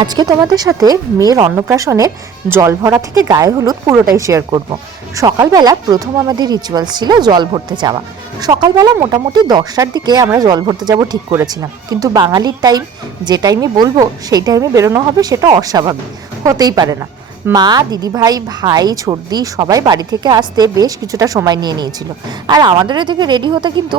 আজকে তোমাদের সাথে মেয়ের অন্নপ্রাশনের জল ভরা থেকে গায়ে হলুদ পুরোটাই শেয়ার করব। সকালবেলা প্রথম আমাদের রিচুয়ালস ছিল জল ভরতে যাওয়া। সকালবেলা মোটামুটি দশটার দিকে আমরা জল ভরতে যাব ঠিক করেছিলাম। কিন্তু বাঙালির টাইম যে টাইমে বলব, সেই টাইমে বেরোনো হবে সেটা অস্বাভাবিক। হতেই পারে না। মা, দিদিভাই, ভাই, ছোটদি সবাই বাড়ি থেকে আসতে বেশ কিছুটা সময় নিয়ে নিয়েছিল। আর আমাদের থেকে রেডি হতে কিন্তু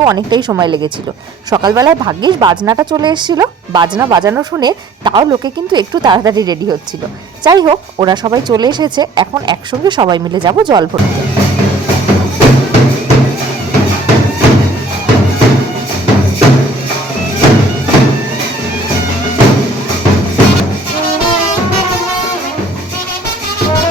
অনেকটাই সময় লেগেছিল। সকালবেলায় ভাগ্যিস বাজনাটা চলে এসেছিল। বাজনা বাজানো শুনে তাও লোকে কিন্তু একটু তাড়াতাড়ি রেডি হচ্ছিল। যাই হোক, ওরা সবাই চলে এসেছে। এখন একসঙ্গে সবাই মিলে যাব জল ভরতে।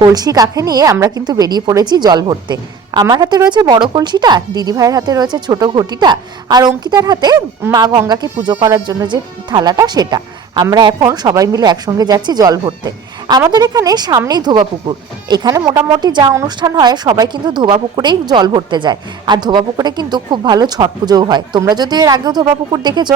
কলসি কাকে নিয়ে আমরা কিন্তু বেরিয়ে পড়েছি জল ভরতে। আমার হাতে রয়েছে বড় কলসিটা দিদিভাইয়ের হাতে রয়েছে ছোট ঘটিটা, আর অঙ্কিতার হাতে মা গঙ্গাকে পুজো করার জন্য যে থালাটা সেটা। আমরা এখন সবাই মিলে একসঙ্গে যাচ্ছি জল ভরতে। আমাদের এখানে সামনেই ধোবা পুকুর এখানে মোটামুটি যা অনুষ্ঠান হয়, সবাই কিন্তু ধোবা পুকুরেই জল ভরতে যায়। আর ধোবা পুকুরে কিন্তু খুব ভালো ছট পুজোও হয়। তোমরা যদি এর আগেও ধোবা পুকুর দেখেছ,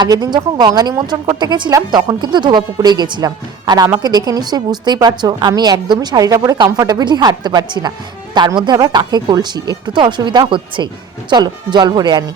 আগের দিন যখন গঙ্গা নিমন্ত্রণ করতে গেছিলাম, তখন কিন্তু ধোবা পুকুরেই গেছিলাম। আর আমাকে দেখে নিশ্চয়ই বুঝতেই পারছ, আমি একদমই শাড়িটা পরে কমফোর্টেবলি হাঁটতে পারছি না। তার মধ্যে আবার কাকে কলসি? একটু তো অসুবিধা হচ্ছেই। চলো, জল ভরে আনি।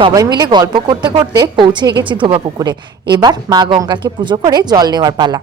সবাই মিলে গল্প করতে করতে পৌঁছে গেছি ধোবা পুকুরে এবার মা গঙ্গাকে পুজো করে জল নেওয়ার পালা।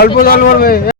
অল্প জল ভরবে।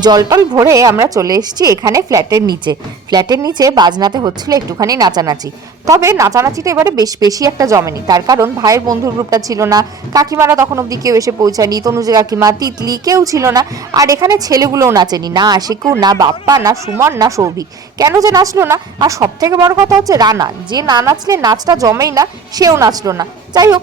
জলটল ভরে আমরা চলে এসেছি এখানে ফ্ল্যাটের নিচে। ফ্ল্যাটের নিচে বাজনাতে হচ্ছিল একটুখানি নাচানাচি। তবে নাচানাচিটা এবারে বেশ বেশি একটা জমেনি। তার কারণ ভাইয়ের বন্ধুর গ্রুপটা ছিল না। কাকিমারা তখন অব্দি কেউ এসে পৌঁছায়নি। তনুজে কাকিমা, তিতলি কেউ ছিল না। আর এখানে ছেলেগুলোও নাচেনি। না আশিকু, না বাপ্পা, না সুমন, না সৌভিক। কেন যে নাচলো না? আর সব থেকে বড় কথা হচ্ছে রানা। যে না নাচলে নাচটা জমেই না, সেও নাচলো না। যাই হোক,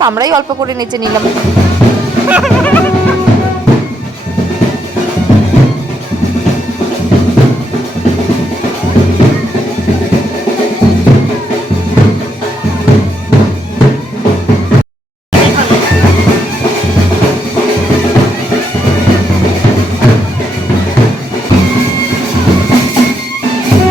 আমরাই অল্প করে নেচে নিলাম।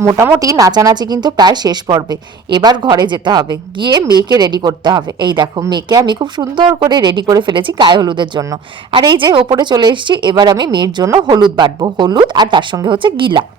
মোটামুটি নাচানাচি কিন্তু প্রায় শেষ পর্বে। এবার ঘরে যেতে হবে। গিয়ে মেয়েকে রেডি করতে হবে। এই দেখো, মেয়েকে আমি খুব সুন্দর করে রেডি করে ফেলেছি গায়ে হলুদের জন্য। আর এই যে ওপরে চলে এসেছি, এবার আমি মেয়ের জন্য হলুদ বাটবো। হলুদ আর তার সঙ্গে হচ্ছে গিলা।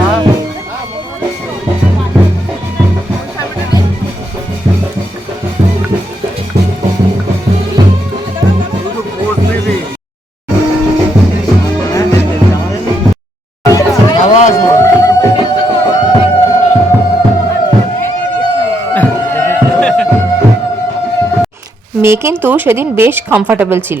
মেয়ে কিন্তু সেদিন বেশ কমফর্টেবল ছিল।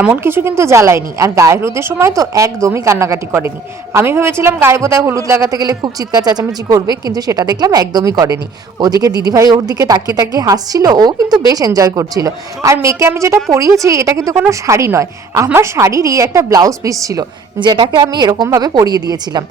এমন কিছু কিন্তু জ্বালায়নি। আর গায়ে হলুদের সময় তো একদমই কান্নাকাটি করেনি। আমি ভেবেছিলাম গায়ে বোধহয় হলুদ লাগাতে গেলে খুব চিৎকার চেঁচামেচি করবে, কিন্তু সেটা দেখলাম একদমই করেনি। ওদিকে দিদিভাই ওর দিকে তাকিয়ে তাকিয়ে হাসছিল, ও কিন্তু বেশ এনজয় করছিল। আর মেয়েকে আমি যেটা পরিয়েছি, এটা কিন্তু কোনো শাড়ি নয়। আমার শাড়িরই একটা ব্লাউজ পিস ছিল, যেটাকে আমি এরকমভাবে পরিয়ে দিয়েছিলাম।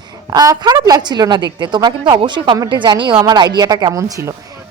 খারাপ লাগছিল না দেখতে। তোমরা কিন্তু অবশ্যই কমেন্টে জানিও আমার আইডিয়াটা কেমন ছিল।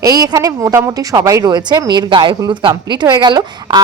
এই এখানে মোটামুটি সবাই রয়েছে, মেয়ের গায়ে হলুদ কমপ্লিট হয়ে গেল।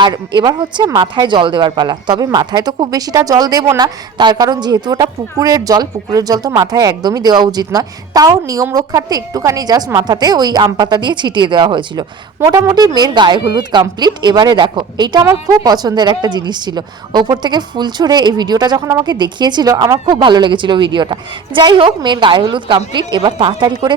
আর এবার হচ্ছে মাথায় জল দেওয়ার পালা। তবে মাথায় তো খুব বেশিটা জল দেবো না, তার কারণ যেহেতু ওটা পুকুরের জল পুকুরের জল তো মাথায় একদমই দেওয়া উচিত নয়। তাও নিয়ম রক্ষার্থে একটুখানি জাস্ট মাথাতে ওই আম পাতা দিয়ে ছিটিয়ে দেওয়া হয়েছিল। মোটামুটি মেয়ের গায়ে হলুদ কমপ্লিট এবারে দেখো, এইটা আমার খুব পছন্দের একটা জিনিস ছিল। ওপর থেকে ফুল ছুঁড়ে এই ভিডিওটা যখন আমাকে দেখিয়েছিল, আমার খুব ভালো লেগেছিল ভিডিওটা। যাই হোক, মেয়ের গায়ে হলুদ কমপ্লিট এবার তাড়াতাড়ি করে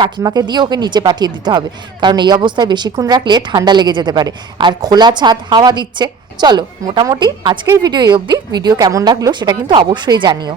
কাকিমাকে দিয়ে ওকে নিচে পাঠিয়ে দিতে হবে। কারণ এই অবস্থায় বেশিক্ষণ রাখলে ঠান্ডা লেগে যেতে পারে। আর খোলা ছাদ, হাওয়া দিচ্ছে। চলো, মোটামুটি আজকের ভিডিও এই অবধি। ভিডিও কেমন লাগল সেটা কিন্তু অবশ্যই জানিও।